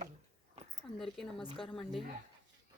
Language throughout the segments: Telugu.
అందరికీ నమస్కారం అండి.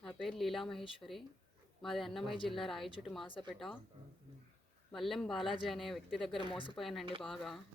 నా పేరు లీలా మహేశ్వరి. మాది అన్నమయ్య జిల్లా రాయచుట్టు మాసపేట. మల్లెం బాలాజీ అనే వ్యక్తి దగ్గర మోసపోయానండి బాగా.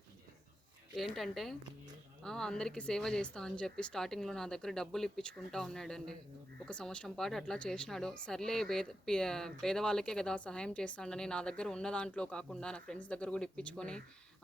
ఏంటంటే అందరికీ సేవ చేస్తా అని చెప్పి స్టార్టింగ్లో నా దగ్గర డబ్బులు ఇప్పించుకుంటా ఉన్నాడండి. ఒక సంవత్సరం పాటు అట్లా చేసినాడు. సర్లే పేద పే- పేదవాళ్ళకే కదా సహాయం చేస్తాడని నా దగ్గర ఉన్న దాంట్లో కాకుండా నా ఫ్రెండ్స్ దగ్గర కూడా ఇప్పించుకొని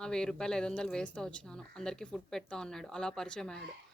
వెయ్యి రూపాయలు ఐదు వందలు వేస్తూ వచ్చినాను. అందరికీ ఫుడ్ పెడతా ఉన్నాడు. అలా పరిచయం అయ్యాడు.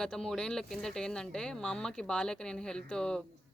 గత మూడేళ్ళ కిందట ఏంటంటే మా అమ్మకి బాగాలేక నేను హెల్త్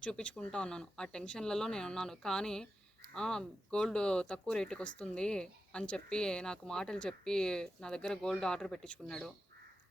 చూపించుకుంటా ఉన్నాను. ఆ టెన్షన్లలో నేను ఉన్నాను. కానీ గోల్డ్ తక్కువ రేటుకి వస్తుంది అని చెప్పి నాకు మాటలు చెప్పి నా దగ్గర గోల్డ్ ఆర్డర్ పెట్టించుకున్నాడు.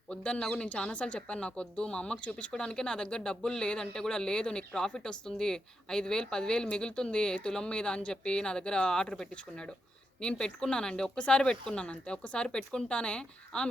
వద్దన్నా కూడా నేను చాలాసార్లు చెప్పాను నాకు వద్దు మా అమ్మకి చూపించుకోవడానికే నా దగ్గర డబ్బులు లేదంటే కూడా లేదు నీకు ప్రాఫిట్ వస్తుంది ఐదు వేలు పదివేలు మిగులుతుంది తులం మీద అని చెప్పి నా దగ్గర ఆర్డర్ పెట్టించుకున్నాడు. నేను పెట్టుకున్నానండి ఒక్కసారి పెట్టుకున్నాను అంతే. ఒక్కసారి పెట్టుకుంటానే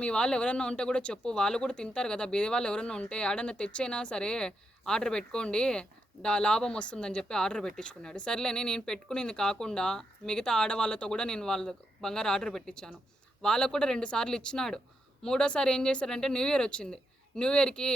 మీ వాళ్ళు ఎవరన్నా ఉంటే కూడా చెప్పు వాళ్ళు కూడా తింటారు కదా బీద వాళ్ళు ఎవరన్నా ఉంటే ఆడన్నా తెచ్చైనా సరే ఆర్డర్ పెట్టుకోండి లాభం వస్తుందని చెప్పి ఆర్డర్ పెట్టించుకున్నాడు. సర్లేని నేను పెట్టుకునేది కాకుండా మిగతా ఆడవాళ్ళతో కూడా నేను వాళ్ళ బంగారు ఆర్డర్ పెట్టించాను. వాళ్ళకు కూడా రెండు సార్లు ఇచ్చినాడు. మూడోసారి ఏం చేశారంటే న్యూ ఇయర్ వచ్చింది. న్యూ ఇయర్కి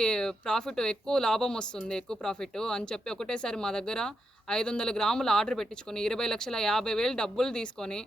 ప్రాఫిట్ ఎక్కువ లాభం వస్తుంది ఎక్కువ ప్రాఫిట్ అని చెప్పి ఒకటేసారి మా దగ్గర ఐదు వందల గ్రాములు ఆర్డర్ పెట్టించుకొని ఇరవై లక్షల యాభై వేలు డబ్బులు తీసుకొని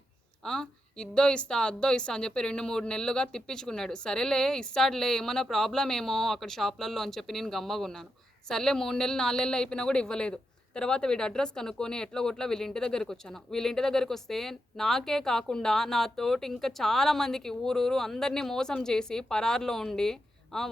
ఇద్దో ఇస్తా అద్దో ఇస్తా అని చెప్పి రెండు మూడు నెలలుగా తిప్పించుకున్నాడు. సరేలే ఇస్తాడులే ఏమైనా ప్రాబ్లం ఏమో అక్కడ షాప్లలో అని చెప్పి నేను గమ్మగా ఉన్నాను. సర్లే మూడు నెలలు నాలుగు నెలలు అయిపోయినా కూడా ఇవ్వలేదు. తర్వాత వీడి అడ్రస్ కనుక్కొని ఎట్లా కొట్లా వీళ్ళ ఇంటి దగ్గరికి వచ్చాను. వీళ్ళ ఇంటి దగ్గరికి వస్తే నాకే కాకుండా నాతోటి ఇంకా చాలా మందికి ఊరూరు అందరినీ మోసం చేసి పరారులో ఉండి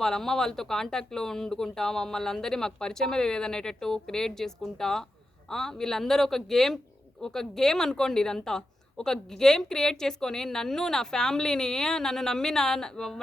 వాళ్ళ అమ్మ వాళ్ళతో కాంటాక్ట్లో ఉండుకుంటా మమ్మల్ని అందరినీ మాకు పరిచయం లేదనేటట్టు క్రియేట్ చేసుకుంటా వీళ్ళందరూ ఒక గేమ్ ఒక గేమ్ అనుకోండి ఇదంతా. ఒక గేమ్ క్రియేట్ చేసుకొని నన్ను నా ఫ్యామిలీని నన్ను నమ్మి నా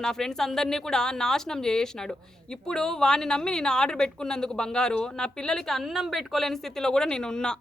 నా ఫ్రెండ్స్ అందరినీ కూడా నాశనం చేసినాడు ఇప్పుడు వాడిని నమ్మి నేను ఆర్డర్ పెట్టుకున్నందుకు బంగారు నా పిల్లలకి అన్నం పెట్టుకోలేని స్థితిలో కూడా నేను ఉన్నా.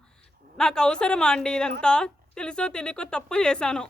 నాకు అవసరమా అండి ఇదంతా? తెలుసో తెలియకో తప్పు చేశాను.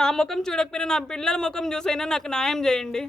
నా ముఖం చూడకపోయినా నా పిల్లల ముఖం చూసైనా నాకు న్యాయం చేయండి.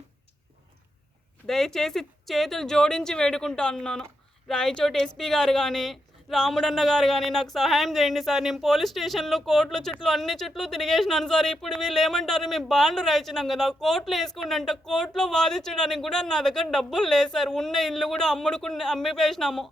దయచేసి చేతులు జోడించి వేడుకుంటా అన్నాను. రాయచోటి ఎస్పీ గారు కానీ రాముడన్న గారు కానీ నాకు సహాయం చేయండి సార్. నేను పోలీస్ స్టేషన్లో కోర్టుల చుట్టూ అన్ని చుట్టూ తిరిగేసినాను సార్. ఇప్పుడు వీళ్ళు ఏమంటారు? మేము బాండ్లు రాయించినాం కదా. కోర్టులో వేసుకుంటే అంటే కోర్టులో వాదించడానికి కూడా నా దగ్గర డబ్బులు లేదు సార్. ఉన్న ఇల్లు కూడా అమ్ముడుకుని అమ్మిపేసినాము.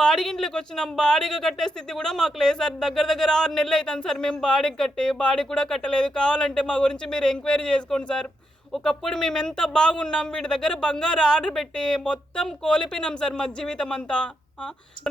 బాడిగింట్లోకి వచ్చినాం. బాడిగ కట్టే స్థితి కూడా మాకు లేదు సార్. దగ్గర దగ్గర ఆరు నెలలు అవుతాను సార్ మేము బాడీకి కట్టి. బాడీ కూడా కట్టలేదు. కావాలంటే మా గురించి మీరు ఎంక్వైరీ చేసుకోండి సార్. ఒకప్పుడు మేము ఎంత బాగున్నాం. వీడి దగ్గర బంగారు ఆర్డర్ పెట్టి మొత్తం కోల్పోయినాం సార్ మా జీవితం అంతా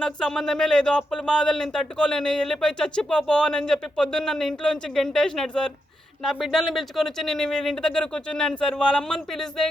నాకు సంబంధమే లేదు అప్పుల బాధలు నేను తట్టుకోలేను వెళ్ళిపోయి చచ్చిపోపోనని చెప్పి పొద్దున్న నన్ను ఇంట్లో నుంచి గెంటేసినాడు సార్. నా బిడ్డల్ని పిలుచుకొని వచ్చి నేను వీళ్ళ ఇంటి దగ్గర కూర్చున్నాను సార్. వాళ్ళమ్మని పిలిస్తే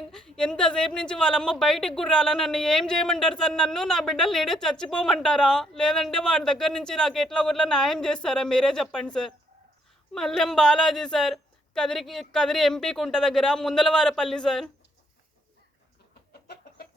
ఎంతసేపు నుంచి వాళ్ళమ్మ బయటికి కూడా రాలా నన్ను ఏం చేయమంటారు సార్? నన్ను నా బిడ్డలు నేడే చచ్చిపోమంటారా? లేదంటే వాడి దగ్గర నుంచి నాకు ఎట్లా కొట్లా న్యాయం చేస్తారా? మీరే చెప్పండి సార్. మల్లెం బాలాజీ సార్ కదిరికి కదిరి ఎంపీ కుంట దగ్గర ముందలవారపల్లి సార్.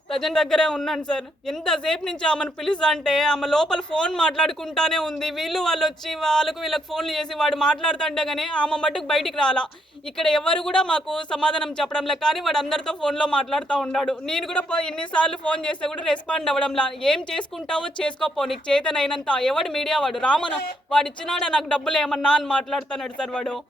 ప్రజెంట్ దగ్గరే ఉన్నాను సార్. ఎంతసేపు నుంచి ఆమెను పిలుస్తా అంటే ఆమె లోపల ఫోన్ మాట్లాడుకుంటానే ఉంది. వీళ్ళు వాళ్ళు వచ్చి వాళ్ళకు వీళ్ళకి ఫోన్లు చేసి వాడు మాట్లాడుతుంటే కానీ ఆమె మట్టుకు బయటికి రాలా. ఇక్కడ ఎవరు కూడా మాకు సమాధానం చెప్పడం కానీ వాడు అందరితో ఫోన్లో మాట్లాడుతూ ఉన్నాడు. నేను కూడా పో- ఎన్నిసార్లు ఫోన్ చేస్తే కూడా రెస్పాండ్ అవ్వడంలా. ఏం చేసుకుంటావో చేసుకోపో నీకు చేతనైనంత. ఎవడు మీడియా వాడు? రామను. వాడు ఇచ్చినాడా నాకు డబ్బులు ఏమన్నా అని మాట్లాడుతున్నాడు సార్ వాడు.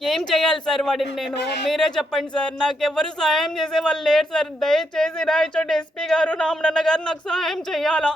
ఏం చేయాలి సార్ వాడిని నేను? మీరే చెప్పండి సార్. నాకు ఎవరు సహాయం చేసే వాళ్ళు లేరు సార్. దయచేసి రాయచోటి ఎస్పీ గారు రామడన్న గారు నాకు సహాయం చేయాలా?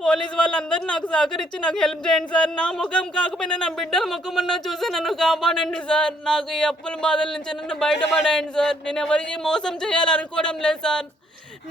పోలీస్ వాళ్ళందరూ నాకు సహకరించి నాకు హెల్ప్ చేయండి సార్. నా ముఖం కాకపోయినా నా బిడ్డల ముఖం ఉన్న చూసి నన్ను కాపాడండి సార్. నాకు ఈ అప్పుల బాధల నుంచి నన్ను బయటపడేయండి సార్. నేను ఎవరికి మోసం చేయాలనుకోవడం లేదు సార్.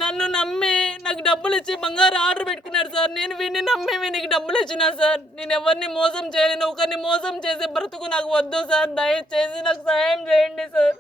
నన్ను నమ్మి నాకు డబ్బులు ఇచ్చి బంగారు ఆర్డర్ పెట్టుకున్నారు సార్. నేను వీడిని నమ్మి వీనికి డబ్బులు ఇచ్చినా సార్. నేను ఎవరిని మోసం చేయలేను. ఒకరిని మోసం చేసే బ్రతుకు నాకు వద్దు సార్. దయచేసి నాకు సహాయం చేయండి సార్.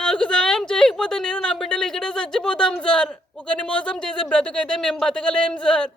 నాకు సహాయం చేయకపోతే నేను నా బిడ్డలు ఇక్కడే చచ్చిపోతాం సార్. ఒకరిని మోసం చేసే బ్రతుకైతే మేము బతకలేం సార్.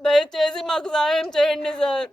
దయచేసి మాకు సహాయం చేయండి సార్.